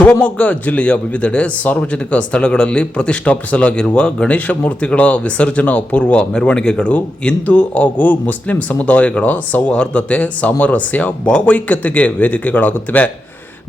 ಶಿವಮೊಗ್ಗ ಜಿಲ್ಲೆಯ ವಿವಿಧೆಡೆ ಸಾರ್ವಜನಿಕ ಸ್ಥಳಗಳಲ್ಲಿ ಪ್ರತಿಷ್ಠಾಪಿಸಲಾಗಿರುವ ಗಣೇಶ ಮೂರ್ತಿಗಳ ವಿಸರ್ಜನಾ ಪೂರ್ವ ಮೆರವಣಿಗೆಗಳು ಹಿಂದೂ ಹಾಗೂ ಮುಸ್ಲಿಂ ಸಮುದಾಯಗಳ ಸೌಹಾರ್ದತೆ, ಸಾಮರಸ್ಯ, ಭಾವೈಕ್ಯತೆಗೆ ವೇದಿಕೆಗಳಾಗುತ್ತಿವೆ.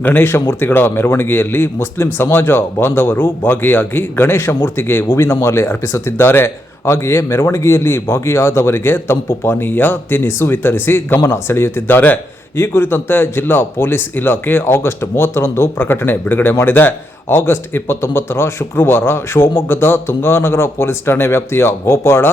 ಗಣೇಶ ಮೂರ್ತಿಗಳ ಮೆರವಣಿಗೆಯಲ್ಲಿ ಮುಸ್ಲಿಂ ಸಮಾಜ ಬಾಂಧವರು ಭಾಗಿಯಾಗಿ ಗಣೇಶ ಮೂರ್ತಿಗೆ ಹೂವಿನ ಮಾಲೆ ಅರ್ಪಿಸುತ್ತಿದ್ದಾರೆ. ಹಾಗೆಯೇ ಮೆರವಣಿಗೆಯಲ್ಲಿ ಭಾಗಿಯಾದವರಿಗೆ ತಂಪು ಪಾನೀಯ, ತಿನಿಸು ವಿತರಿಸಿ ಗಮನ ಸೆಳೆಯುತ್ತಿದ್ದಾರೆ. ಈ ಕುರಿತಂತೆ ಜಿಲ್ಲಾ ಪೊಲೀಸ್ ಇಲಾಖೆ ಆಗಸ್ಟ್ ಮೂವತ್ತರಂದು ಪ್ರಕಟಣೆ ಬಿಡುಗಡೆ ಮಾಡಿದೆ. ಆಗಸ್ಟ್ ಇಪ್ಪತ್ತೊಂಬತ್ತರ ಶುಕ್ರವಾರ ಶಿವಮೊಗ್ಗದ ತುಂಗಾನಗರ ಪೊಲೀಸ್ ಠಾಣೆ ವ್ಯಾಪ್ತಿಯ ಗೋಪಾಳ,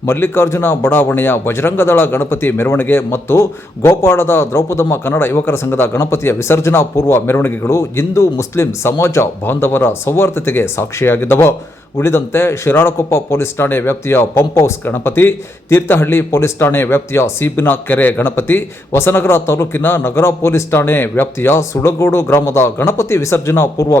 ಮಲ್ಲಿಕಾರ್ಜುನ ಬಡಾವಣೆಯ ಬಜರಂಗದಳ ಗಣಪತಿ ಮೆರವಣಿಗೆ ಮತ್ತು ಗೋಪಾಳದ ದ್ರೌಪದಮ್ಮ ಕನ್ನಡ ಯುವಕರ ಸಂಘದ ಗಣಪತಿಯ ವಿಸರ್ಜನಾ ಪೂರ್ವ ಮೆರವಣಿಗೆಗಳು ಹಿಂದೂ ಮುಸ್ಲಿಂ ಸಮಾಜ ಬಾಂಧವರ ಸೌಹಾರ್ದತೆಗೆ ಸಾಕ್ಷಿಯಾಗಿದ್ದವು. ಉಳಿದಂತೆ ಶಿರಾಳಕೊಪ್ಪ ಪೊಲೀಸ್ ಠಾಣೆ ವ್ಯಾಪ್ತಿಯ pump house Ganapati, Thirthahalli police ಠಾಣೆ ವ್ಯಾಪ್ತಿಯ ಸೀಬಿನ ಕೆರೆ ಗಣಪತಿ, ಹೊಸನಗರ ತಾಲೂಕಿನ ನಗರ ಪೊಲೀಸ್ ಠಾಣೆ ವ್ಯಾಪ್ತಿಯ ಸುಳಗೋಡು ಗ್ರಾಮದ ಗಣಪತಿ ವಿಸರ್ಜನಾ ಪೂರ್ವ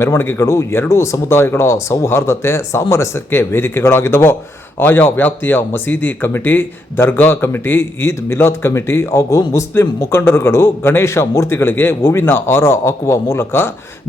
ಮೆರವಣಿಗೆಗಳು ಎರಡೂ ಸಮುದಾಯಗಳ ಸೌಹಾರ್ದತೆ ಸಾಮರಸ್ಯಕ್ಕೆ ವೇದಿಕೆಗಳಾಗಿದ್ದವು. ಆಯಾ ವ್ಯಾಪ್ತಿಯ ಮಸೀದಿ ಕಮಿಟಿ, ದರ್ಗಾ ಕಮಿಟಿ, ಈದ್ ಮಿಲಾದ್ ಕಮಿಟಿ ಹಾಗೂ ಮುಸ್ಲಿಂ ಮುಖಂಡರುಗಳು ಗಣೇಶ ಮೂರ್ತಿಗಳಿಗೆ ಹೂವಿನ ಹಾರ ಹಾಕುವ ಮೂಲಕ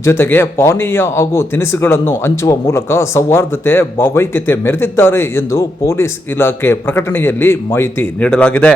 ಜೊತೆಗೆ ಪಾನೀಯ ಹಾಗೂ ತಿನಿಸುಗಳನ್ನು ಹಂಚುವ ಮೂಲಕ ಸೌಹಾರ್ದತೆ, ಭಾವೈಕ್ಯತೆ ಮೆರೆದಿದ್ದಾರೆ ಎಂದು ಪೊಲೀಸ್ ಇಲಾಖೆ ಪ್ರಕಟಣೆಯಲ್ಲಿ ಮಾಹಿತಿ ನೀಡಲಾಗಿದೆ.